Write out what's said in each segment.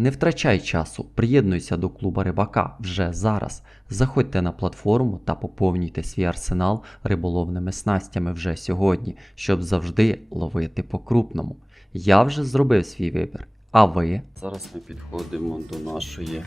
Не втрачай часу, приєднуйся до клуба рибака вже зараз. Заходьте на платформу та поповнюйте свій арсенал риболовними снастями вже сьогодні, щоб завжди ловити по-крупному. Я вже зробив свій вибір. А ви? Зараз ми підходимо до нашої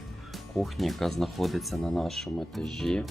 кухні, яка знаходиться на нашому етажі.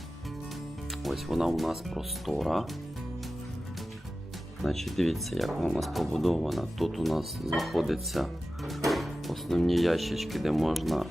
Ось вона у нас простора. Значить, дивіться, як вона у нас побудована. Тут у нас знаходяться основні ящички, де можна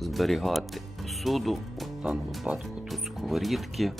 зберігати посуду. От даному випадку тут сковорідки,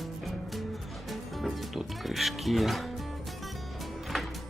тут кришки,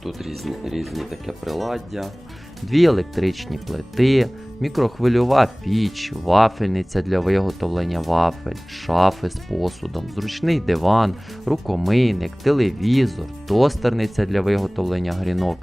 тут різні, різні таке приладдя. Дві електричні плити, мікрохвильова піч, вафельниця для виготовлення вафель, шафи з посудом, зручний диван, рукомийник, телевізор, тостерниця для виготовлення грінок,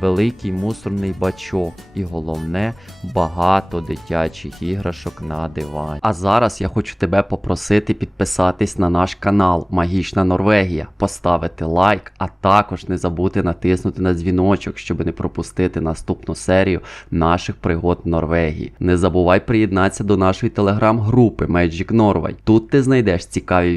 великий мусорний бачок і головне багато дитячих іграшок на дивані. А зараз я хочу тебе попросити підписатись на наш канал Магічна Норвегія, поставити лайк, а також не забути натиснути на дзвіночок, щоб не пропустити наступну серію наших пригод в Норвегії. Не забувай приєднатися до нашої телеграм-групи Magic Norway. Тут ти знайдеш цікаві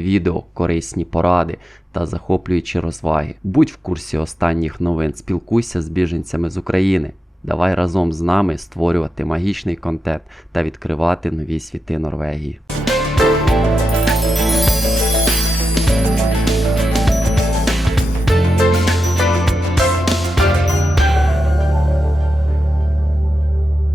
відео, корисні поради та захоплюючі розваги. Будь в курсі останніх новин, спілкуйся з біженцями з України. Давай разом з нами створювати магічний контент та відкривати нові світи Норвегії.